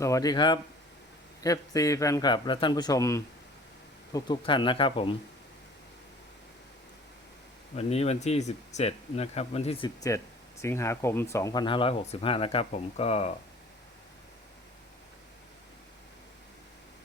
สวัสดีครับ FC แฟนคลับ และท่านผู้ชมทุกๆทท่านนะครับผม วันนี้วันที่ 17 นะครับ วันที่ 17 สิงหาคม 2565 นะครับผมก็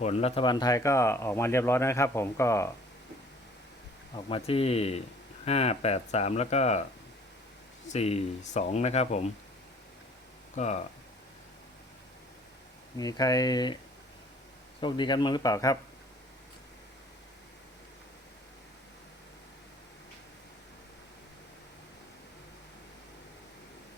ผลรัฐบาลไทยก็ออกมาเรียบร้อยนะครับผมก็ ออกมาที่ 583 แล้วก็ 42 นะครับผมก็ มีใครโชคดีกันมั้งหรือเปล่าครับ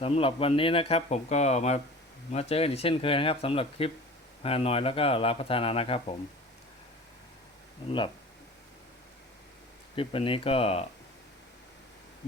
สำหรับวันนี้นะครับผมก็มามาเจออีกเช่นเคยนะครับสำหรับคลิปฮานอยแล้วก็ลาพัฒนานะครับผมสำหรับคลิปวันนี้ก็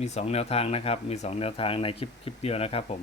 มีสองแนวทางนะครับ มีสองแนวทางในคลิปคลิปเดียวนะครับผม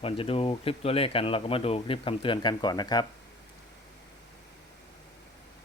ก่อนจะดูคลิปตัวเลขกัน เราก็มาดูคลิปคำเตือนกันก่อนนะครับ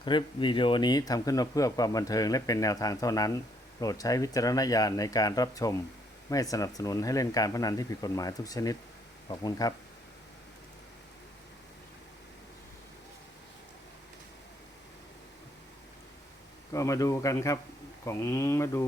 คลิปวิดีโอนี้ทำขึ้นมาเพื่อความบันเทิงและเป็นแนวทางเท่านั้น โปรดใช้วิจารณญาณในการรับชม ไม่สนับสนุนให้เล่นการพนันที่ผิดกฎหมายทุกชนิด ขอบคุณครับ ก็มาดูกันครับของมาดู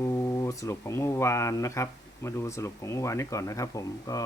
สรุปของเมื่อวานนะครับ มาดูสรุปของเมื่อวานนี้ก่อนนะครับ ผมก็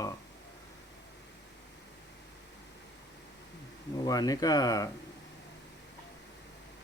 เมื่อวานนี้ก็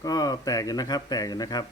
ก็แตกอยู่นะครับ แตกอยู่นะครับ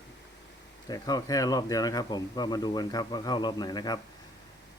แต่เข้าแค่รอบเดียวนะครับ ผมก็มาดูกันครับว่าเข้ารอบไหนนะครับ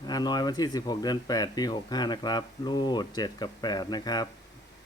อาน้อยวันที่ 16 เดือน 8 ปี 65 นะครับ รูด 7 กับ 8 นะครับ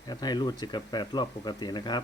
แอดให้รูด 7 กับ 8 รอบปกตินะครับ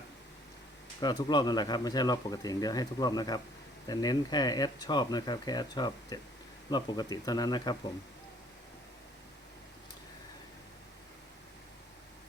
ก็ทุกรอบนั่นแหละครับ ไม่ใช่รอบปกติอย่างเดียวให้ทุกรอบนะครับ แต่เน้นแค่แอดชอบนะครับ แค่แอดชอบ 7 รอบปกติเท่านั้นนะครับผม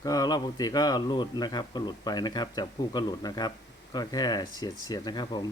ก็รอบปกติก็หลุดนะครับ ก็หลุดไปนะครับจับคู่ก็หลุดนะครับ ก็แค่เฉียดเฉียดๆนะครับผม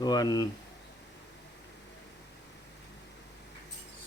ส่วน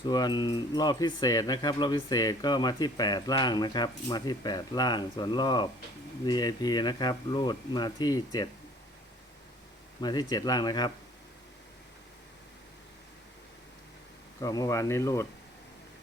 ส่วนรอบพิเศษนะครับ รอบพิเศษก็มาที่ 8 ล่างนะครับ มาที่ 8 ล่าง ส่วนรอบ VIP นะครับรูดมาที่ 7 มาที่ 7 ล่างนะครับ ก็เมื่อวานนี้รูด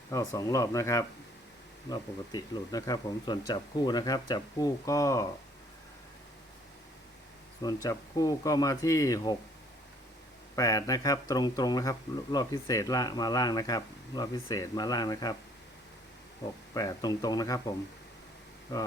เข้าสองรอบนะครับ รอบปกติหลุดนะครับ ผมส่วนจับคู่นะครับ จับคู่ก็ ส่วนจับคู่ก็มาที่หกแปดนะครับ ตรงตรงๆนะครับ รอบพิเศษล่างมาล่างนะครับ รอบพิเศษมาล่างนะครับหกแปดตรงตรงๆนะครับ ผม ก็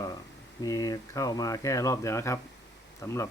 มีเข้ามาแค่รอบเดียวนะครับสำหรับ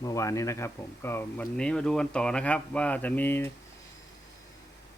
เมื่อวานนี้นะครับ ผมก็วันนี้มาดูกันต่อนะครับ ว่าจะมี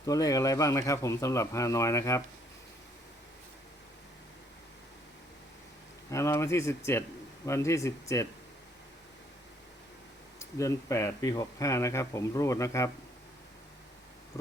ตัวเลขอะไรบ้างนะครับ ผมสำหรับฮานอยนะครับ ฮา นอยวันที่สิบเจ็ดวันที่สิบเจ็ดเดือนแปดปีหกห้านะครับ ผมรูดนะครับ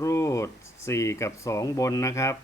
รูดสี่กับสองบนนะครับ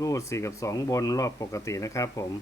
รูดสี่กับสองบนรอบปกตินะครับผม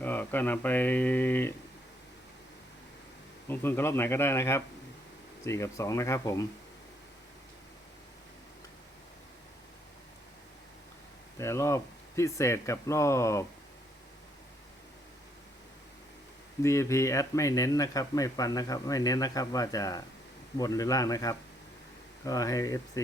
ก็ก็นำไป ลงทุนกับรอบไหนก็ได้นะครับสี่กับสองนะครับผมแต่รอบพิเศษกับรอบ DAP แอดไม่เน้นนะครับ ไม่ฟันนะครับ ไม่เน้นนะครับ ว่าจะบนหรือล่างนะครับ ก็ให้ FC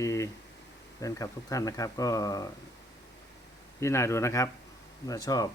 แฟนคลับทุกท่านนะครับ ก็พี่นายดูนะครับว่าชอบ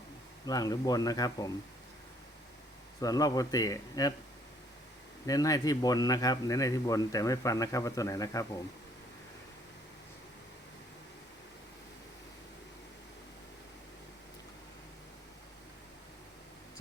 ล่างหรือบนนะครับ ผม ส่วนรอบปกติแอดเน้นให้ที่บนนะครับ เน้นให้ที่บนแต่ไม่ฟันนะครับว่าตัวไหนนะครับผม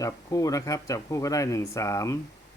จับคู่นะครับ จับคู่ก็ได้หนึ่งสาม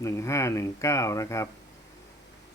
หนึ่งห้าหนึ่งเก้านะครับ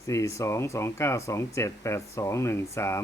สี่สองสองเก้าสองเจ็ดแปดสองหนึ่งสาม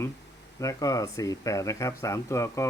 แล้วก็สี่แปดนะครับสามตัวก็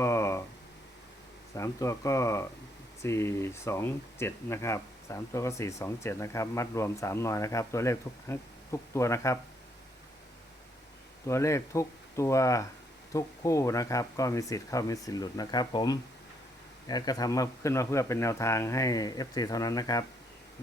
สามตัวก็สี่สองเจ็ดนะครับสามตัวก็สี่สองเจ็ดนะครับ มัดรวมสามหน่อยนะครับ ตัวเลขทุกทั้งทุกตัวนะครับ ตัวเลขทุกตัวทุกคู่นะครับ ก็มีสิทธิ์เข้ามีสิทธิ์หลุดนะครับผม แอดก็ทำมาขึ้นมาเพื่อเป็นแนวทางให้ FC เท่านั้นนะครับ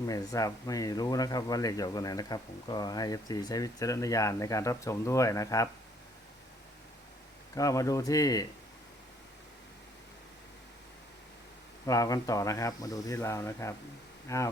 ไม่ทราบไม่รู้นะครับว่าเลขหยกตัวไหนนะครับ ผมก็ให้ FC ใช้วิจารณญาณในการรับชมด้วยนะครับ ก็มาดูที่ลาวกันต่อนะครับ มาดูที่ลาวนะครับอ้าว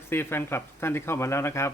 FC แฟนคลับท่านที่เข้ามาแล้วนะครับ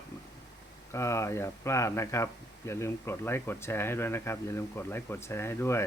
ก็อย่าพลาดนะครับ อย่าลืมกดไลค์กดแชร์ให้ด้วยนะครับ อย่าลืมกดไลค์กดแชร์ให้ด้วย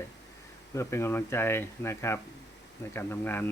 เพื่อเป็นกำลังใจนะครับ ในการทำงาน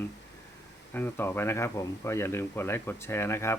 ครั้งต่อไปนะครับ ผมก็อย่าลืมกดไลค์กดแชร์นะครับ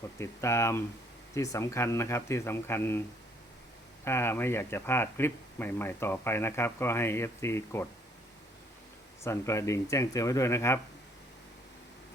กดติดตามที่สำคัญนะครับที่สำคัญ ถ้าไม่อยากจะพลาดคลิปใหม่ ๆ ต่อไปนะครับ ก็ให้ FC กด สั่นกระดิ่งแจ้งเตือนไว้ด้วยนะครับ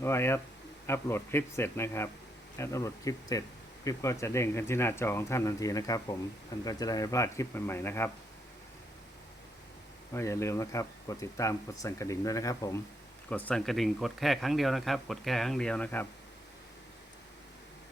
ว่าแอปอัปโหลดคลิปเสร็จนะครับแอปอัปโหลดคลิปเสร็จ คลิปก็จะเด้งขึ้นที่หน้าจอของท่านทันทีนะครับ ผมท่านก็จะได้ไม่พลาดคลิปใหม่ๆนะครับก็อย่าลืมนะครับกดติดตามกดสั่นกระดิ่งด้วยนะครับ ผมกดสั่นกระดิ่งกดแค่ครั้งเดียวนะครับ กดแค่ครั้งเดียวนะครับ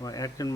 ว่าแอปขึ้น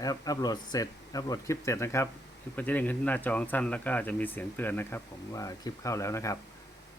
แอปอัปโหลดเสร็จอัปโหลดคลิปเสร็จนะครับคลิปก็จะเด้งขึ้นที่หน้าจอของท่านแล้วก็จะมีเสียงเตือนนะครับ ผมว่าคลิปเข้าแล้วนะครับ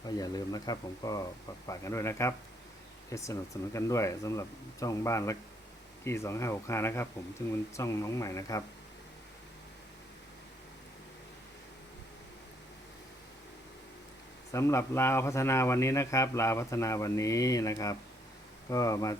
ก็อย่าลืมนะครับ ผมก็ฝากฝากกันด้วยนะครับสนับสนุนกันด้วยสำหรับช่องบ้านและ ที่สองห้าหกห้านะครับ ผมซึ่งเป็นช่องน้องใหม่นะครับ สำหรับลาวพัฒนาวันนี้นะครับ ลาวพัฒนาวันนี้นะครับ ก็มา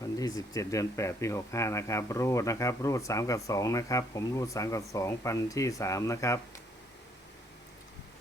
วันที่ 17 เดือน 8 ปี 65 นะครับ รูดนะครับ รูด 3 กับ 2 นะครับ ผมรูด 3 กับ 2 ปันที่ 3 นะครับ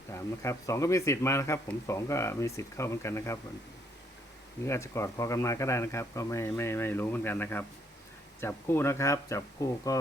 3 นะครับ 2 ก็มีสิทธิ์มานะครับ ผม 2 ก็มีสิทธิ์เข้าเหมือนกันนะครับ หรืออาจจะกอดคอกันมาก็ได้นะครับ ก็ไม่ไม่ไม่รู้เหมือนกันนะครับ จับคู่นะครับ จับคู่ก็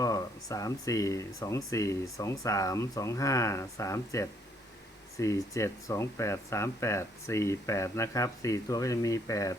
3 4 2 4 2 3 2 5 3 7สี่เจ็ดสองแปดสามแปดสี่แปดนะครับสี่ตัวก็จะมีแปด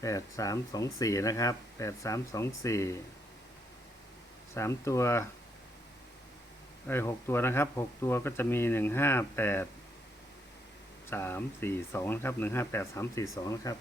แปดสามสองสี่นะครับแปดสามสองสี่สามตัวเอ้ยหกตัวนะครับหกตัวก็จะมีหนึ่งห้าแปด สามสี่สองนะครับหนึ่งห้าแปดสามสี่สองนะครับ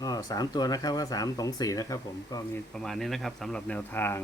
ก็สามตัวนะครับก็สามสองสี่นะครับ ผมก็มีประมาณนี้นะครับสำหรับแนวทาง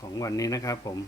ของวันนี้นะครับ ผม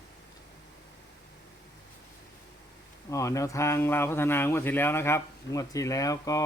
อ๋อแนวทางเราพัฒนางวดที่แล้วนะครับ งวดที่แล้วก็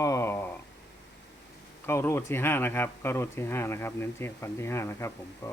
เข้ารูดที่ห้านะครับ ก็รูดที่ห้านะครับ เน้นที่ฟันที่ห้านะครับ ผมก็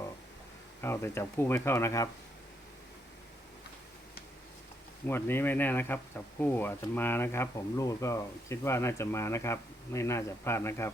เข้าแต่จับคู่ไม่เข้านะครับ งวดนี้ไม่แน่นะครับจับคู่อาจจะมานะครับ ผมรูดก็คิดว่าน่าจะมานะครับ ไม่น่าจะพลาดนะครับ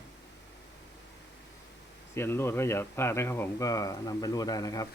เซียนรูดก็อย่าพลาดนะครับ ผมก็นำไปรูดได้นะครับ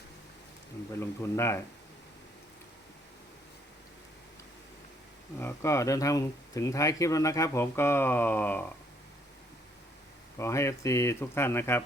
นำไปลงทุนได้ก็เดินทางถึงท้ายคลิปแล้วนะครับ ผมก็ขอให้ FC ทุกท่านนะครับ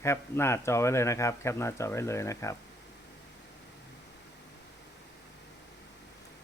แคปหน้าจอไว้เลยนะครับ แคปหน้าจอไว้เลยนะครับ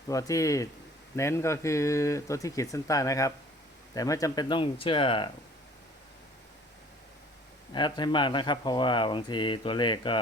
ตัวที่เน้นก็คือตัวที่ขีดเส้นใต้นะครับ แต่ไม่จำเป็นต้องเชื่อแอดให้มากนะครับ เพราะว่าบางทีตัวเลขก็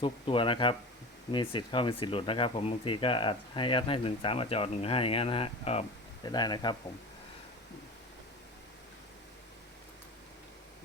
ทุกตัวนะครับ มีสิทธิ์เข้ามีสิทธิ์หลุดนะครับ ผมบางทีก็อาจให้แอดให้หนึ่งสามอาจจะออกหนึ่งห้าอย่างนั้นนะฮะก็จะได้นะครับผม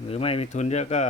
หรือไม่มีทุนเยอะก็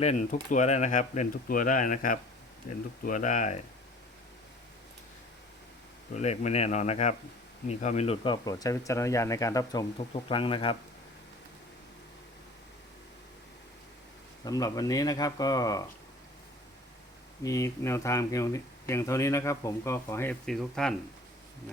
เล่นทุกตัวได้นะครับ เล่นทุกตัวได้นะครับ เล่นทุกตัวได้ ตัวเลขไม่แน่นอนนะครับ มีข้ามีหลุดก็โปรดใช้วิจารณญาณในการรับชมทุก ๆ ครั้งนะครับสำหรับวันนี้นะครับก็ มีแนวทางเพียงเพียงเท่านี้นะครับ ผมก็ขอให้ FC ทุกท่าน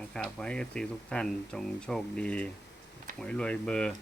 นะครับขอให้ FC ทุกท่านจงโชคดีหวยรวยเบอร์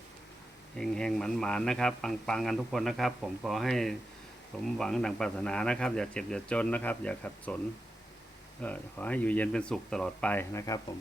เฮงเฮงหมันหมานๆนะครับ ปังปังๆกันทุกคนนะครับ ผมขอให้สมหวังดังปรารถนานะครับ อย่าเจ็บอย่าจนนะครับ อย่าขัดสน ออขอให้อยู่เย็นเป็นสุขตลอดไปนะครับผม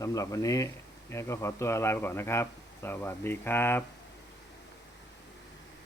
สำหรับวันนี้แอก็ขอตัวลาไปก่อนนะครับ สวัสดีครับ